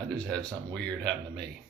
I just had something weird happen to me.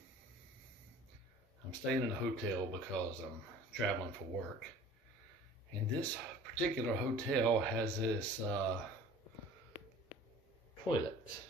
I'm staying in a hotel because I'm traveling for work. And this particular hotel has this uh, toilet.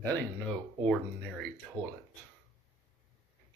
That ain't no ordinary toilet.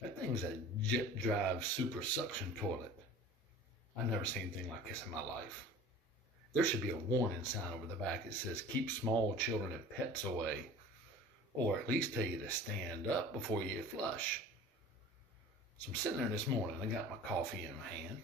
That thing's a jet drive super suction toilet. I've never seen anything like this in my life. There should be a warning sign over the back that says keep small children and pets away. Or at least tell you to stand up before you flush. So I'm sitting there this morning, I got my coffee in my hand.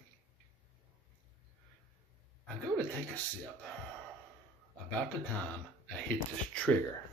I go to take a sip. About the time I hit this trigger.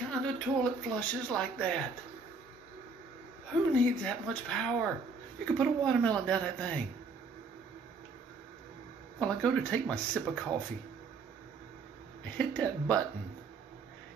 Kind of toilet flushes like that? Who needs that much power? You could put a watermelon down that thing. Well, I go to take my sip of coffee. I hit that button.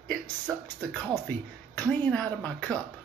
It sucks the coffee clean out of my cup,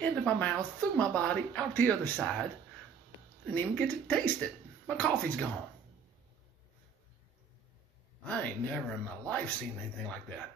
into my mouth, through my body, out the other side. Didn't even get to taste it. My coffee's gone. I ain't never in my life seen anything like that.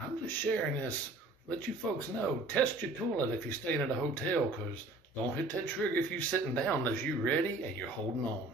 I'm just sharing this. Let you folks know. Test your toilet if you're staying at a hotel, cause don't hit that trigger if you're sitting down unless you're ready and you're holding on.